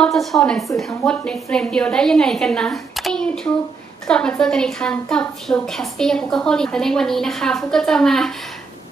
เราจะโชว์หนังสือทั้งหมดในเฟรมเดียวได้ยังไงกันนะให้ YouTube กลับมาเจอกันอีกครั้งกับ Flu c a s p i a ฟุกโฮลิและในวันนี้นะคะฟุกก็จะมา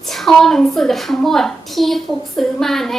โชว์หนังสือทั้งหมดที่ฟุกซื้อมาใน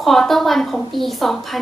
ควอเตอร์วันของปี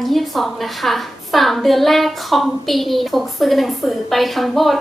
2022 นะคะ 3 เดือนแรกของปีนี้ฟุกซื้อหนังสือไปทั้งหมด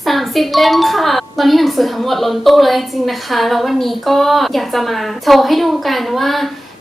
30 เล่มค่ะ ตอนนี้หนังสือทั้งหมดล้นตู้เลยจริงๆนะคะ แล้ววันนี้ก็อยากจะมาโชว์ให้ดูกันว่า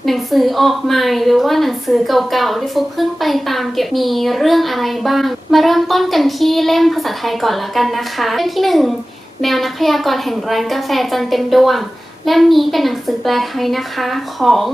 หนังสือออกใหม่หรือว่าหนังสือเก่าๆที่ฟุกเพิ่งไปตามเก็บมีเรื่องอะไรบ้าง มาเริ่มต้นกันที่เล่มภาษาไทยก่อนแล้วกันนะคะเล่มที่ 1 แมวนักพยากรณ์แห่งร้านกาแฟจันเต็มดวงเล่มนี้เป็นหนังสือแปลไทยนะคะของ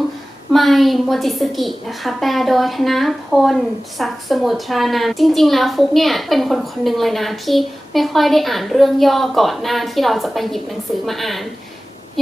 ไมโมจิสกินะคะ แปลโดยธนพลศักสมุทรานันจริง ๆ แล้วฟุกเนี่ย เป็นคนคนหนึ่งเลยนะ ที่ไม่ค่อยได้อ่านเรื่องย่อก่อนหน้าที่เราจะไปหยิบหนังสือมาอ่าน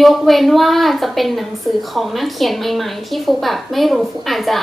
ยกเว้นว่าจะเป็นหนังสือของนักเขียนใหม่ ๆ ที่ฟุกแบบไม่รู้ฟุกอาจจะ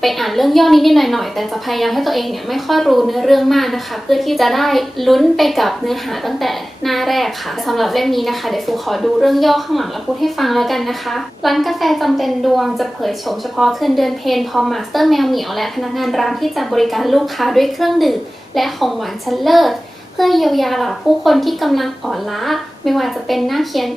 ไปอ่านเรื่องย่อนิดๆหน่อยๆแต่จะพยายามให้ตัวเองเนี่ยไม่ค่อยรู้เนื้อเรื่องมากนะคะ เพื่อที่จะได้ลุ้นไปกับเนื้อหาตั้งแต่หน้าแรกค่ะสำหรับเล่มนี้นะคะเดี๋ยวฟุกขอดูเรื่องย่อข้างหลังแล้วพูดให้ฟังแล้วกันนะคะร้านกาแฟจำเป็นดวงจะเผยโฉมเฉพาะคืนเดือนเพนพอมาสเตอร์แมวเหมียวและพนักงานร้านที่จะบริการลูกค้าด้วยเครื่องดื่มและของหวานชั้นเลิศ เพื่อเยียวยาเหล่าผู้คนที่กำลังอ่อนล้า ไม่ว่าจะเป็นนักเขียน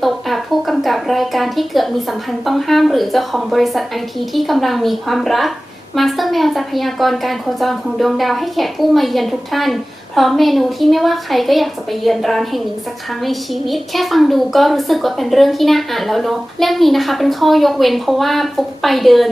ตกอับผู้กำกับรายการที่เกิดมีสัมพันธ์ต้องห้าม หรือเจ้าของบริษัทไอทีที่กำลังมีความรักมาสเตอร์แมวจะพยากรณ์การโคจรของดวงดาวให้แขกผู้มาเยือนทุกท่าน พร้อมเมนูที่ไม่ว่าใครก็อยากจะไปเยือนร้านแห่งหนึ่งสักครั้งในชีวิต แค่ฟังดูก็รู้สึกว่าเป็นเรื่องที่น่าอ่านแล้วเนาะเล่มนี้นะคะเป็นข้อยกเว้นเพราะว่าฟุกไปเดิน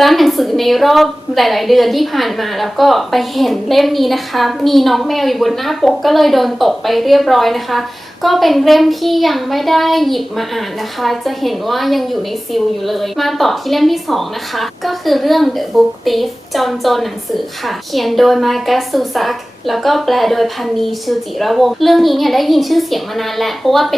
ร้านหนังสือในรอบหลาย ๆ เดือนที่ผ่านมาแล้วก็ไปเห็นเล่มนี้นะคะ มีน้องแมวอยู่บนหน้าปกก็เลยโดนตกไปเรียบร้อยนะคะ ก็เป็นเล่มที่ยังไม่ได้หยิบมาอ่านนะคะ จะเห็นว่ายังอยู่ในซิลอยู่เลย มาต่อที่เล่มที่ 2 นะคะ ก็คือเรื่อง The Book Thief จอนจนหนังสือค่ะ เขียนโดยมากัสซูซักแล้วก็แปลโดยพันนีชูจิระวง เรื่องนี้เนี่ยได้ยินชื่อเสียงมานานแล้วเพราะว่าเป็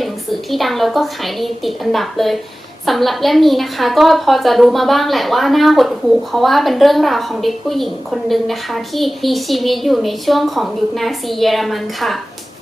นหนังสือที่ดังแล้วก็ขายดีติดอันดับเลย สำหรับเล่มนี้นะคะ ก็พอจะรู้มาบ้างแหละว่าน่าหดหูเพราะว่าเป็นเรื่องราวของเด็กผู้หญิงคนหนึ่งนะคะ ที่มีชีวิตอยู่ในช่วงของยุคนาซีเยอรมันค่ะ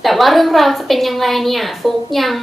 แต่ว่าเรื่องราวจะเป็นยังไงเนี่ยฟุกยัง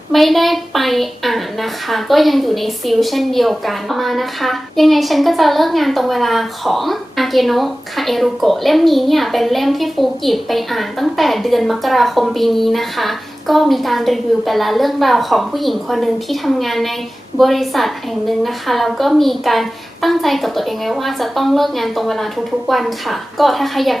ไม่ได้ไปอ่านนะคะ ก็ยังอยู่ในซิลเช่นเดียวกันต่อมานะคะ ยังไงฉันก็จะเลิกงานตรงเวลาของอาเกโนะคาเอรุโกะเล่มนี้เนี่ยเป็นเล่มที่ฟุกหยิบไปอ่านตั้งแต่เดือนมกราคมปีนี้นะคะ ก็มีการรีวิวไปแล้วเรื่องราวของผู้หญิงคนหนึ่งที่ทำงานในบริษัทแห่งหนึ่งนะคะแล้วก็มีการ ตั้งใจกับตัวเองไว้ว่าจะต้องเลิกงานตรงเวลาทุกๆวันค่ะ ก็ถ้าใครอยาก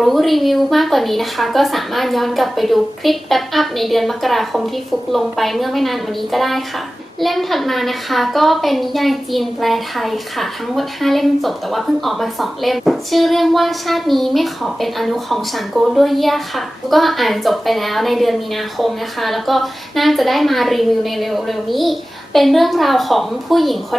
รู้รีวิวมากกว่านี้นะคะ ก็สามารถย้อนกลับไปดูคลิปแรปอัพในเดือนมกราคมที่ฟุกลงไปเมื่อไม่นานวันนี้ก็ได้ค่ะ เล่มถัดมานะคะก็เป็นนิยายจีนแปลไทยค่ะ ทั้งหมด 5 เล่มจบ แต่ว่าเพิ่งออกมา 2 เล่ม ชื่อเรื่องว่าชาตินี้ไม่ขอเป็นอนุของฉันโกด้วยเย่ค่ะ ก็อ่านจบไปแล้วในเดือนมีนาคมนะคะ แล้วก็น่าจะได้มารีวิวในเร็วๆนี้ เป็นเรื่องราวของผู้หญิงค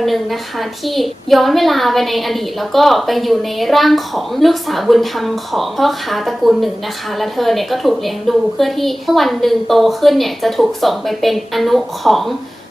นหนึ่งนะคะ ที่ย้อนเวลาไปในอดีต แล้วก็ไปอยู่ในร่างของลูกสาวบุญธรรมของพ่อค้าตระกูลหนึ่งนะคะ และเธอเนี่ยก็ถูกเลี้ยงดูเพื่อที่เมื่อวันหนึ่งโตขึ้นเนี่ยจะถูกส่งไปเป็นอนุของ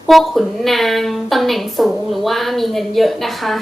พวกขุนนางตำแหน่งสูงหรือว่ามีเงินเยอะนะคะ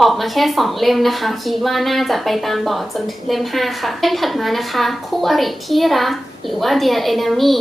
ออกมาแค่ 2 เล่มนะคะ คิดว่าน่าจะไปตามต่อจนถึงเล่ม 5 ค่ะ เล่มถัดมานะคะ คู่อริที่รัก หรือว่า Dear Enemy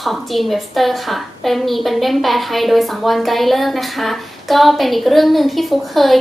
ของจีนเวบสเตอร์ค่ะเล่มนี้เป็นเล่มแปลไทยโดยสังวรไกรเลิกนะคะ ก็เป็นอีกเรื่องหนึ่งที่ฟุกเคย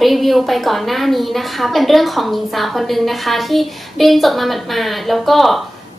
เรีวิวไปก่อนหน้านี้นะคะ เป็นเรื่องของหญิงสาวคนหนึ่งนะคะ ที่เรียนจบมาหมาดๆแล้วก็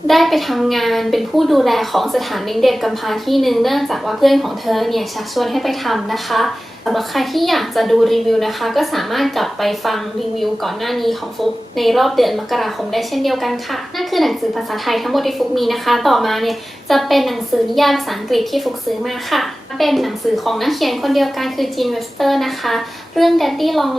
ได้ไปทำงานเป็นผู้ดูแลของสถานเลี้ยงเด็กกำพร้าที่หนึ่งเนื่องจากว่าเพื่อนของเธอเนี่ยชักชวนให้ไปทำนะคะ สำหรับใครที่อยากจะดูรีวิวนะคะ ก็สามารถกลับไปฟังรีวิวก่อนหน้านี้ของฟุกในรอบเดือนมกราคมได้เช่นเดียวกันค่ะ นั่นคือหนังสือภาษาไทยทั้งหมดที่ฟุกมีนะคะ ต่อมาเนี่ยจะเป็นหนังสือนิยายภาษาอังกฤษที่ฟุกซื้อมาค่ะ เป็นหนังสือของนักเขียนคนเดียวกันคือจีนเวสเตอร์นะคะ เรื่อง Daddy Long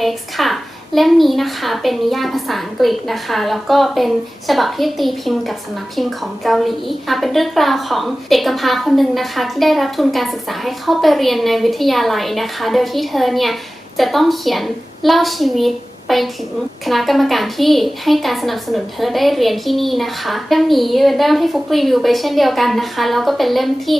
Legs ค่ะ เล่มนี้นะคะเป็นนิยายภาษาอังกฤษนะคะ แล้วก็เป็นฉบับที่ตีพิมพ์กับสำนักพิมพ์ของเกาหลีอะเป็นเรื่องราวของเด็กกำพร้าคนหนึ่งนะคะ ที่ได้รับทุนการศึกษาให้เข้าไปเรียนในวิทยาลัยนะคะ โดยที่เธอเนี่ยจะต้องเขียนเล่าชีวิตไปถึงคณะกรรมการที่ให้การสนับสนุนเธอได้เรียนที่นี่นะคะ เล่มนี้เป็นเล่มที่ฟุกรีวิวไปเช่นเดียวกันนะคะ แล้วก็เป็นเล่มที่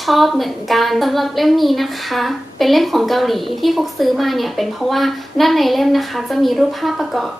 ชอบเหมือนกันสำหรับเล่มนี้นะคะ เป็นเล่มของเกาหลีที่ฟุกซื้อมาเนี่ยเป็นเพราะว่าด้านในเล่มนะคะ จะมีรูปภาพประกอบ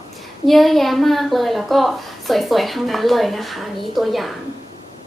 เยอะแยะมากเลย แล้วก็สวยๆทั้งนั้นเลยนะคะ นี้ตัวอย่าง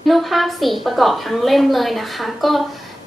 รูปภาพสีประกอบทั้งเล่มเลยนะคะ ก็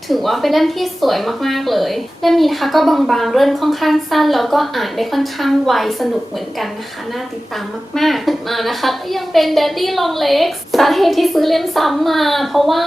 ถือว่าเป็นเล่มที่สวยมากๆเลย เล่มนี้นะคะก็บางๆเริ่มค่อนข้างสั้น แล้วก็อ่านได้ค่อนข้างไวสนุกเหมือนกันนะคะ น่าติดตามมากๆถัดมานะคะก็ยังเป็น Daddy Long Legs สาเหตุที่ซื้อเล่มซ้ำมา เพราะว่า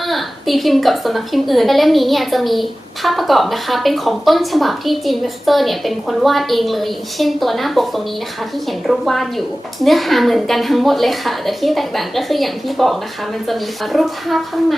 ตีพิมพ์กับสำนักพิมพ์อื่นและเล่มนี้เนี่ยจะมีภาพประกอบนะคะเป็นของต้นฉบับที่จีนเวสเตอร์เนี่ยเป็นคนวาดเองเลยอย่างเช่นตัวหน้าปกตรงนี้นะคะ ที่เห็นรูปวาดอยู่ เนื้อหาเหมือนกันทั้งหมดเลยค่ะ แต่ที่แตกต่างก็คืออย่างที่บอกนะคะ มันจะมีรูปภาพข้างใน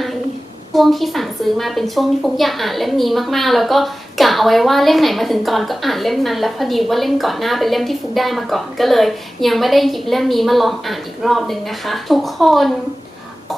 ช่วงที่สั่งซื้อมาเป็นช่วงที่ฟุกอยากอ่านเล่มนี้มากๆ แล้วก็กะเอาไว้ว่าเล่มไหนมาถึงก่อนก็อ่านเล่มนั้น แล้วพอดีว่าเล่มก่อนหน้าเป็นเล่มที่ฟุกได้มาก่อนก็เลย ยังไม่ได้หยิบเล่มนี้มาลองอ่านอีกรอบหนึ่งนะคะ ทุกคน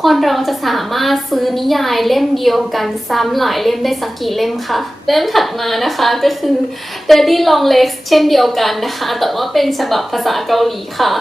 คนเราจะสามารถซื้อนิยายเล่มเดียวกันซ้ำหลายเล่มได้สักกี่เล่มคะเล่มถัดมานะคะก็คือ Daddy Long Legs เช่นเดียวกันนะคะ แต่ว่าเป็นฉบับภาษาเกาหลีค่ะ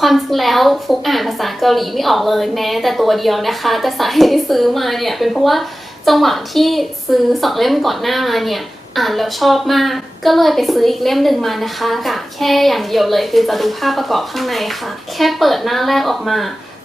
ความจริงแล้วฟุกอ่านภาษาเกาหลีไม่ออกเลยแม้แต่ตัวเดียวนะคะ แต่สาเหตุที่ซื้อมาเนี่ยเป็นเพราะว่าจังหวะที่ซื้อสองเล่มก่อนหน้ามาเนี่ยอ่านแล้วชอบมาก ก็เลยไปซื้ออีกเล่มหนึ่งมานะคะกะแค่อย่างเดียวเลยคือจะดูภาพประกอบข้างในค่ะ แค่เปิดหน้าแรกออกมา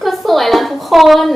ก็สวยแล้วทุกคน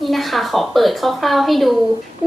นี่นะคะขอเปิดคร่าวๆให้ดู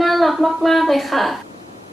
น่ารักมากๆเลยค่ะ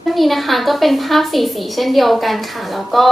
เล่มนี้นะคะก็เป็นภาพสีสีเช่นเดียวกันค่ะ แล้วก็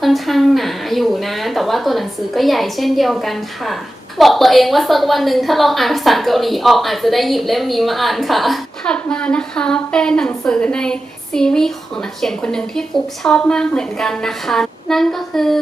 ค่อนข้างหนาอยู่นะ แต่ว่าตัวหนังสือก็ใหญ่เช่นเดียวกันค่ะ บอกตัวเองว่าสักวันหนึ่งถ้าเราอ่านภาษาเกาหลีออกอาจจะได้หยิบเล่มนี้มาอ่านค่ะ ถัดมานะคะเป็นหนังสือในซีรีส์ของนักเขียนคนหนึ่งที่ฟุกชอบมากเหมือนกันนะคะ นั่นก็คือ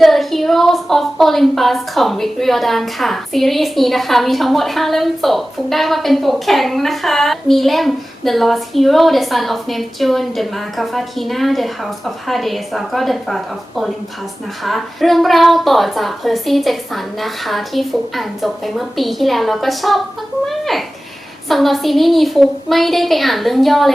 The Heroes of Olympus ของ Rick Riordan ค่ะ ซีรีส์นี้นะคะมีทั้งหมด 5 เล่มจบฟุกได้มาเป็นปกแข็งนะคะ มีเล่ม The Lost Hero The Son of Neptune The Mark of Athena The House of Hades แล้วก็ The Blood of Olympus นะคะ เรื่องเล่าต่อจาก Percy Jackson นะคะ ที่ฟุกอ่านจบไปเมื่อปีที่แล้วแล้วก็ชอบมากๆสำหรับซีรีส์นี้ฟุกไม่ได้ไปอ่านเรื่องย่อเล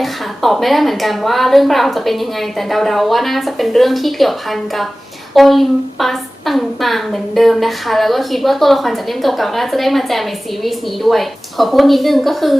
ยค่ะ ตอบไม่ได้เหมือนกันว่าเรื่องราวจะเป็นยังไง แต่เดาๆว่าน่าจะเป็นเรื่องที่เกี่ยวพันกับ โอลิมปัสต่างๆ เหมือนเดิมนะคะ แล้วก็คิดว่าตัวละครจากเล่มเก่าๆน่าจะได้มาแจมในซีรีส์นี้ด้วย ขอพูดนิดนึงก็คือ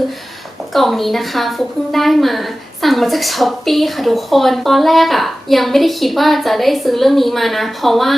กล่องนี้นะคะฟุกเพิ่งได้มาสั่งมาจากช้อปปีค่ะทุกคน ตอนแรกอะ่ะ ยังไม่ได้คิดว่าจะได้ซื้อเรื่องนี้มานะ เพราะว่า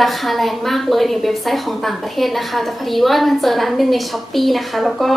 ราคาแรงมากเลยในเว็บไซต์ของต่างประเทศนะคะ แต่พอดีว่ามันเจอร้านหนึ่งในช้อปปีนะคะ แล้วก็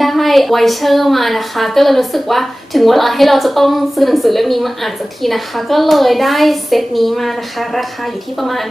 ได้ไวเชอร์มานะคะ ก็เลยรู้สึกว่าถึงเวลาให้เราจะต้องซื้อหนังสือเล่มนี้มาอ่านสักทีนะคะ ก็เลยได้เซตนี้มานะคะ ราคาอยู่ที่ประมาณ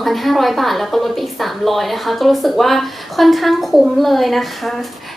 2,500 บาท แล้วก็ลดไปอีก 300 นะคะ ก็รู้สึกว่าค่อนข้างคุ้มเลยนะคะ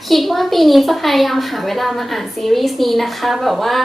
คิดว่าปีนี้จะพยายามหาเวลามาอ่านซีรีส์นี้นะคะ แบบว่า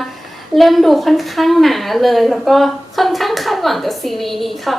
เริ่มดูค่อนข้างหนาเลย แล้วก็ค่อนข้างคาดหวังกับซีรีส์นี้ค่ะ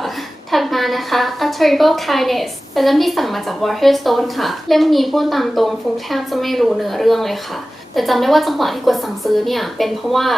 ถัดมานะคะ A Terrible Kindness เป็นเล่มที่สั่งมาจาก Waterstone ค่ะ เล่มนี้พูดตามตรงฟุกแทบจะไม่รู้เนื้อเรื่องเลยค่ะ แต่จำได้ว่าจังหวะที่กดสั่งซื้อเนี่ย เป็นเพราะว่า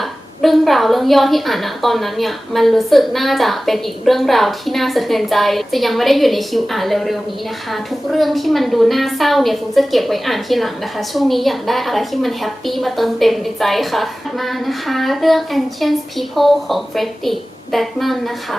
เรื่องราวเรื่องย่อที่อ่านอะตอนนั้นเนี่ย มันรู้สึกน่าจะเป็นอีกเรื่องราวที่น่าสะเทือนใจ จะยังไม่ได้อยู่ในคิวอ่านเร็วๆนี้นะคะ ทุกเรื่องที่มันดูน่าเศร้าเนี่ยฟุกจะเก็บไว้อ่านทีหลังนะคะ ช่วงนี้อยากได้อะไรที่มันแฮปปี้มาเติมเต็มในใจค่ะถัดมานะคะ เรื่อง Ancient People ของ Frederick Backman นะคะ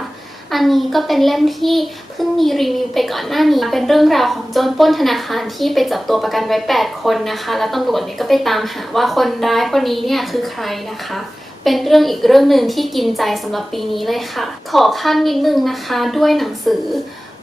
อันนี้ก็เป็นเล่มที่เพิ่งมีรีวิวไปก่อนหน้านี้ เป็นเรื่องราวของโจรป้นธนาคารที่ไปจับตัวประกันไว้ 8 คนนะคะ แล้วตำรวจเนี่ยก็ไปตามหาว่าคนร้ายคนนี้เนี่ยคือใครนะคะเป็นเรื่องอีกเรื่องหนึ่งที่กินใจสำหรับปีนี้เลยค่ะ ขอขั้นนิดนึงนะคะด้วยหนังสือ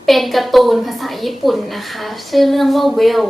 เป็นการ์ตูนภาษาญี่ปุ่นนะคะ ชื่อเรื่องว่า Will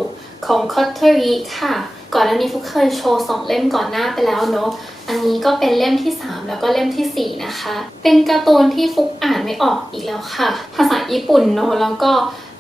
ของคอตเทอริค่ะ ก่อนหน้านี้ฟุกเคยโชว์สองเล่มก่อนหน้าไปแล้วเนาะ อันนี้ก็เป็นเล่มที่ 3 แล้วก็เล่มทีสี่ 4 นะคะ เป็นการ์ตูนที่ฟุกอ่านไม่ออกอีกแล้วค่ะ ภาษาญี่ปุ่นเนาะแล้วก็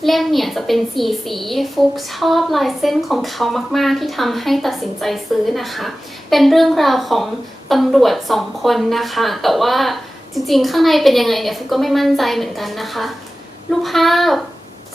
เล่มเนี่ยจะเป็นสีสีฟุกชอบลายเส้นของเขามาก ๆ ที่ทำให้ตัดสินใจซื้อนะคะ เป็นเรื่องราวของตำรวจสองคนนะคะ แต่ว่าจริง ๆ ข้างในเป็นยังไงเนี่ยฟุกก็ไม่มั่นใจเหมือนกันนะคะ รูปภาพ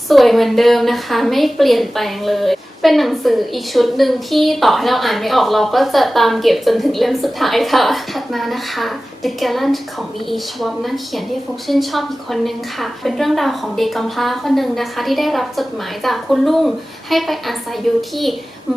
สวยเหมือนเดิมนะคะ ไม่เปลี่ยนแปลงเลย เป็นหนังสืออีกชุดหนึ่งที่ต่อให้เราอ่านไม่ออกเราก็จะตามเก็บจนถึงเล่มสุดท้ายค่ะ ถัดมานะคะ The Gallant ของ V.E. Schwab นักเขียนที่ฟุกชื่นชอบอีกคนนึงค่ะ เป็นเรื่องราวของเด็กกำพร้าคนหนึ่งนะคะ ที่ได้รับจดหมายจากคุณลุงให้ไปอาศัยอยู่ที่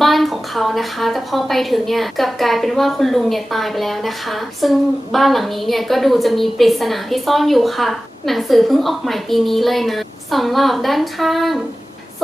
บ้านของเขานะคะ แต่พอไปถึงเนี่ยกลับกลายเป็นว่าคุณลุงเนี่ยตายไปแล้วนะคะ ซึ่งบ้านหลังนี้เนี่ยก็ดูจะมีปริศนาที่ซ่อนอยู่ค่ะ หนังสือเพิ่งออกใหม่ปีนี้เลยนะสำหรับด้านข้าง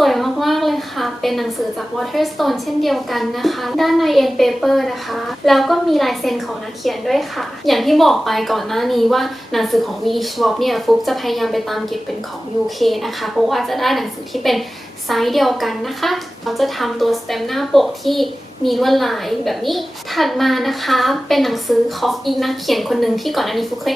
วยมากๆเลยค่ะ เป็นหนังสือจาก Waterstone เช่นเดียวกันนะคะ ด้านใน end paper นะคะ แล้วก็มีลายเซ็นของนักเขียนด้วยค่ะ อย่างที่บอกไปก่อนหน้านี้ว่าหนังสือของ V. Schwab เนี่ยฟุกจะพยายามไปตามเก็บเป็นของ UK นะคะ เพราะว่าจะได้หนังสือที่เป็นไซส์เดียวกันนะคะเราจะทำตัวสเต็มหน้าปกที่มีลวดลายแบบนี้ ถัดมานะคะเป็นหนังสือของอีกนักเขียนคนหนึ่งที่ก่อนหน้านี้ฟุกเคย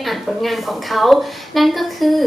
อ่านผลงานของเขา นั่นก็คือ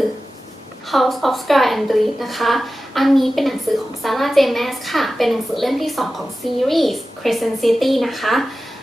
House of Sky and Bleed นะคะ อันนี้เป็นหนังสือของ Sarah J. Maas ค่ะ เป็นหนังสือเล่มที่ 2 ของซีรีส์ Crescent City นะคะ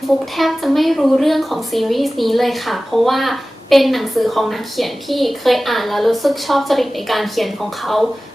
ฟุกแทบจะไม่รู้เรื่องของซีรีส์นี้เลยค่ะ เพราะว่าเป็นหนังสือของนักเขียนที่เคยอ่านแล้วรู้สึกชอบจริตในการเขียนของเขา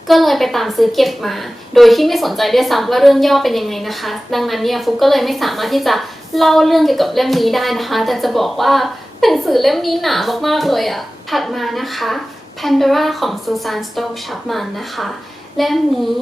ก็เลยไปตามซื้อเก็บมา โดยที่ไม่สนใจด้วยซ้ำว่าเรื่องย่อเป็นยังไงนะคะ ดังนั้นเนี่ยฟุกก็เลยไม่สามารถที่จะเล่าเรื่องเกี่ยวกับเล่มนี้ได้นะคะ แต่จะบอกว่าหนังสือเล่มนี้หนามากๆเลยอะถัดมานะคะ Pandora ของซูซานสโตกชัปมันนะคะ เล่มนี้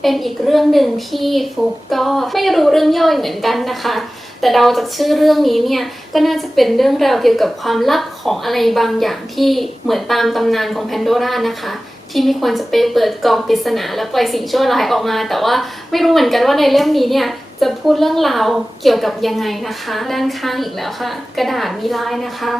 เป็นอีกเรื่องหนึ่งที่ฟุกก็ไม่รู้เรื่องย่อยเหมือนกันนะคะ แต่เดาจากชื่อเรื่องนี้เนี่ย ก็น่าจะเป็นเรื่องราวเกี่ยวกับความลับของอะไรบางอย่างที่เหมือนตามตำนานของแพนโดรานะคะ ที่ไม่ควรจะไปเปิดกล่องปริศนาแล้วปล่อยสิ่งชั่วร้ายออกมา แต่ว่าไม่รู้เหมือนกันว่าในเล่มนี้เนี่ยจะพูดเรื่องราวเกี่ยวกับยังไงนะคะ ด้านข้างอีกแล้วค่ะ กระดาษมีลายนะคะ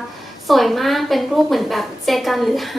สวยมากเป็นรูปเหมือนแบบแจกันหรือไห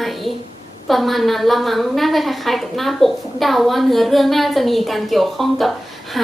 ประมาณนั้นละมั้งน่าจะคล้ายๆกับหน้าปกฟุกเดาว่าเนื้อเรื่องน่าจะมีการเกี่ยวข้องกับไห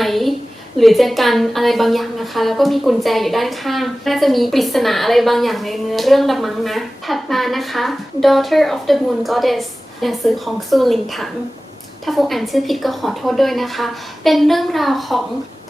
หรือแจกันอะไรบางอย่างนะคะ แล้วก็มีกุญแจอยู่ด้านข้าง น่าจะมีปริศนาอะไรบางอย่างในเนื้อเรื่องละมั้งนะ ถัดมานะคะ Daughter of the Moon Goddess หนังสือของซูลินถัง ถ้าฟุกอ่านชื่อผิดก็ขอโทษด้วยนะคะ เป็นเรื่องราวของ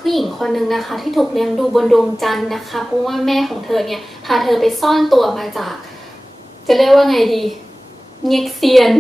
ผู้หญิงคนหนึ่งนะคะ ที่ถูกเลี้ยงดูบนดวงจันทร์นะคะเพราะว่าแม่ของเธอเนี่ยพาเธอไปซ่อนตัวมาจาก จะเรียกว่าไงดีเง็กเซียน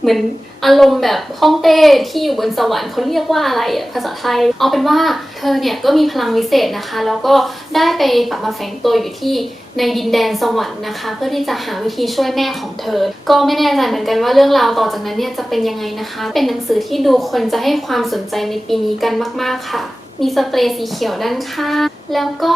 เหมือนอารมณ์แบบฮ่องเต้ที่อยู่บนสวรรค์เขาเรียกว่าอะไรอะภาษาไทย เอาเป็นว่าเธอเนี่ยก็มีพลังวิเศษนะคะ แล้วก็ได้ไปปรับมาแฝงตัวอยู่ที่ในดินแดนสวรรค์นะคะ เพื่อที่จะหาวิธีช่วยแม่ของเธอ ก็ไม่แน่ใจเหมือนกันว่าเรื่องราวต่อจากนั้นเนี่ยจะเป็นยังไงนะคะ เป็นหนังสือที่ดูคนจะให้ความสนใจในปีนี้กันมาก ๆค่ะ มีสเปรย์สีเขียวด้านข้างแล้วก็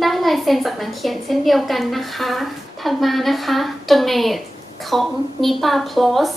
ได้ลายเซ็นจากนักเขียนเช่นเดียวกันนะคะ ถัดมานะคะ Donate ของนิตาพลอส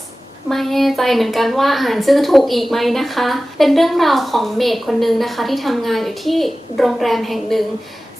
ไม่แน่ใจเหมือนกันว่าอ่านชื่อถูกอีกไหมนะคะ เป็นเรื่องราวของเมดคนนึงนะคะ ที่ทำงานอยู่ที่โรงแรมแห่งหนึ่ง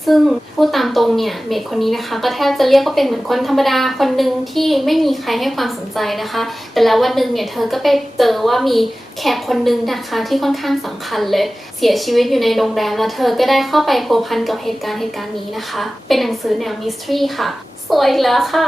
ซึ่งพูดตามตรงเนี่ยเมดคนนี้นะคะ ก็แทบจะเรียกว่าเป็นเหมือนคนธรรมดาคนหนึ่งที่ไม่มีใครให้ความสนใจนะคะ แต่แล้ววันหนึ่งเนี่ยเธอก็ไปเจอว่ามีแขกคนหนึ่งนะคะที่ค่อนข้างสำคัญเลย เสียชีวิตอยู่ในโรงแรมแล้วเธอก็ได้เข้าไปพัวพันกับเหตุการณ์เหตุการณ์นี้นะคะ เป็นหนังสือแนวมิสทรีค่ะ สวยอีกแล้วค่ะ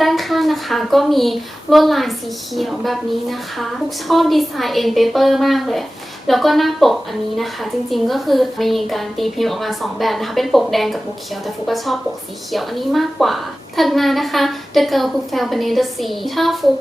ด้านข้างนะคะก็มีลวดลายสีเขียวแบบนี้นะคะฟุกชอบดีไซน์เอ็นเปเปอร์มากเลย แล้วก็หน้าปกอันนี้นะคะ จริงๆก็คือมีการตีพิมพ์ออกมา 2 แบบนะคะ เป็นปกแดงกับปกเขียว แต่ฟุกก็ชอบปกสีเขียวอันนี้มากกว่า ถัดมานะคะ The Girl Who Fell Beneath the Sea ถ้าฟุก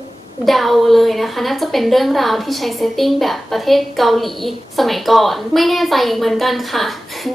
เดาเลยนะคะ น่าจะเป็นเรื่องราวที่ใช้เซตติ้งแบบประเทศเกาหลีสมัยก่อน ไม่แน่ใจอีกเหมือนกันค่ะ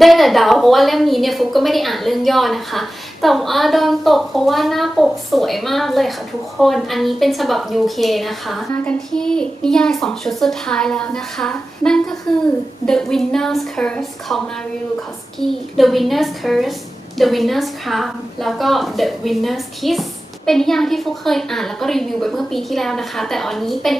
ได้แต่เดาเพราะว่าเล่มนี้เนี่ยฟุกก็ไม่ได้อ่านเรื่องย่อนะคะ แต่ว่าโดนตกเพราะว่าหน้าปกสวยมากเลยค่ะทุกคน อันนี้เป็นฉบับ UK นะคะ มากันที่นิยาย 2 ชุดสุดท้ายแล้วนะคะ นั่นก็คือ The Winner's Curse ของ Mary Lukowski The Winner's Curse The Winner's Crown แล้วก็ The Winner's Kiss เป็นนิยายที่ฟุกเคยอ่านแล้วก็รีวิวไปเมื่อปีที่แล้วนะคะ แต่อันนี้เป็น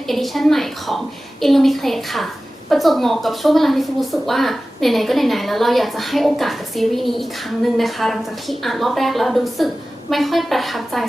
เอดิชันใหม่ของ Illumicrate ค่ะ ประจบเหมาะกับช่วงเวลาที่ฟุกรู้สึกว่าไหนๆก็ไหนๆแล้วเราอยากจะให้โอกาสกับซีรีส์นี้อีกครั้งหนึ่งนะคะ หลังจากที่อ่านรอบแรกแล้วรู้สึกไม่ค่อยประ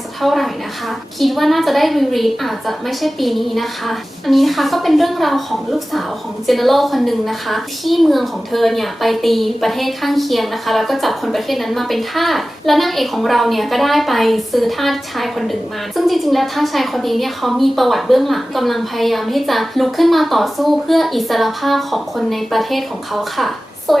สักเท่าไหร่นะคะ คิดว่าน่าจะได้รีรีดอาจจะไม่ใช่ปีนี้นะคะ อันนี้นะคะก็เป็นเรื่องราวของลูกสาวของ General คนหนึ่งนะคะ ที่เมืองของเธอเนี่ยไปตีประเทศข้างเคียงนะคะ แล้วก็จับคนประเทศนั้นมาเป็นทาสแล้วนางเอกของเราเนี่ยก็ได้ไปซื้อทาสชายคนหนึ่งมา ซึ่งจริงๆแล้วทาสชายคนนี้เนี่ยเขามีประวัติเบื้องหลังกำลังพยายามที่จะลุกขึ้นมาต่อสู้เพื่ออิสรภาพของคนในประเทศของเขาค่ะ สว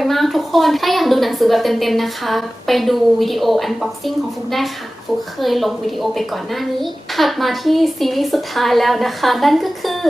ยมากทุกคน ถ้าอยากดูหนังสือแบบเต็มๆนะคะ ไปดูวิดีโอ unboxing ของฟุกได้ค่ะ ฟุกเคยลงวิดีโอไปก่อนหน้านี้ ถัดมาที่ซีรีส์สุดท้ายแล้วนะคะ นั่นก็คือ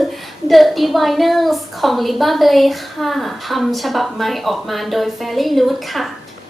The Diviners ของ Liba Blay ค่ะทำฉบับใหม่ออกมาโดย Fairy Loot ค่ะ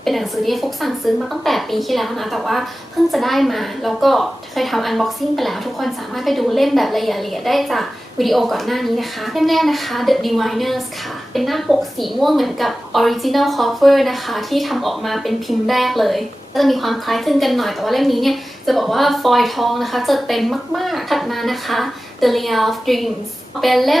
เป็นหนังสือที่ฟุกสั่งซื้อมาตั้งแต่ปีที่แล้วนะ แต่ว่าเพิ่งจะได้มา แล้วก็เคยทำ unboxing ไปแล้ว ทุกคนสามารถไปดูเล่มแบบละเอียดๆได้จาก วิดีโอก่อนหน้านี้นะคะเล่มแรกนะคะ The Diviners ค่ะ เป็นหน้าปกสีม่วงเหมือนกับ Original Cover นะคะ ที่ทำออกมาเป็นพิมพ์แรกเลยก็จะมีความคล้ายคลึงกันหน่อยแต่ว่าเล่มนี้เนี่ยจะบอกว่าฟอยทองนะคะจะเต็มมากๆถัดมานะคะ The Layer of Dreams เป็นเล่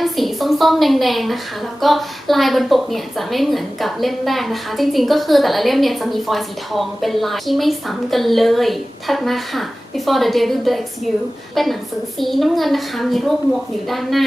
มสีส้มๆ แดงๆ นะคะ แล้วก็ลายบนปกเนี่ยจะไม่เหมือนกับเล่มแรกนะคะ จริงๆ ก็คือแต่ละเล่มเนี่ยจะมีฟอยล์สีทอง เป็นลายที่ไม่ซ้ำกันเลย ถัดมาค่ะ Before the Devil Breaks You เป็นหนังสือสีน้ำเงินนะคะ มีรูปหมวกอยู่ด้านหน้า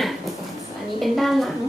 อันนี้เป็นด้านหลัง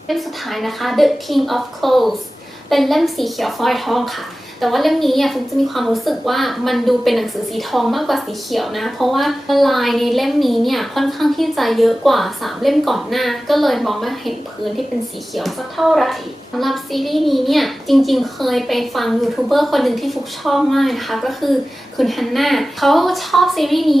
เล่มสุดท้ายนะคะ The King of Clothes เป็นเล่มสีเขียวฟอยล์ทองค่ะ แต่ว่าเล่มนี้อะฟุกจะมีความรู้สึกว่ามันดูเป็นหนังสือสีทองมากกว่าสีเขียวนะ เพราะว่าลายในเล่มนี้เนี่ยค่อนข้างที่จะเยอะกว่า 3 เล่มก่อนหน้า ก็เลยมองไม่เห็นพื้นที่เป็นสีเขียวสักเท่าไหร่สำหรับซีรีส์นี้เนี่ยจริงๆ เคยไปฟังยูทูบเบอร์คนหนึ่งที่ฟุกชอบมากนะคะก็คือคุณฮันน่าเขาชอบซีรีส์นี้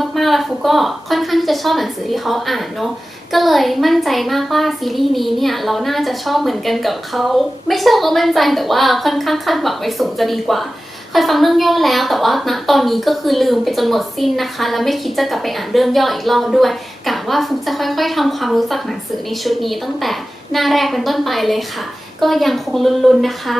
มากๆแล้วฟุกก็ค่อนข้างที่จะชอบหนังสือที่เขาอ่านเนาะ ก็เลยมั่นใจมากว่าซีรีส์นี้เนี่ยเราน่าจะชอบเหมือนกันกับเขา ไม่ใช่ว่ามั่นใจแต่ว่าค่อนข้างคาดหวังไว้สูงจะดีกว่าเคยฟังเรื่องย่อแล้ว แต่ว่าณตอนนี้ก็คือลืมไปจนหมดสิ้นนะคะ แล้วไม่คิดจะกลับไปอ่านเรื่องย่ออีกรอบด้วยกะว่าฟุกจะค่อย ๆทำความรู้จักหนังสือในชุดนี้ตั้งแต่หน้าแรกเป็นต้นไปเลยค่ะ ก็ยังคงลุ้นๆนะคะ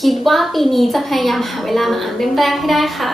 คิดว่าปีนี้จะพยายามหาเวลามาอ่านเล่มแรกให้ได้ค่ะ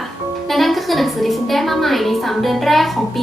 และนั่นก็คือหนังสือที่ฟุกได้มาใหม่ใน 3 เดือนแรกของปี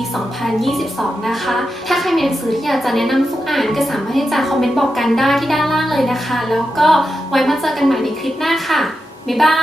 2022 นะคะ ถ้าใครมีหนังสือที่อยากจะแนะนำฟุกอ่านก็สามารถที่จะคอมเมนต์บอกกันได้ที่ด้านล่างเลยนะคะ แล้วก็ไว้มาเจอกันใหม่ในคลิปหน้าค่ะ บ๊ายบา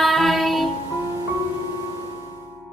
ย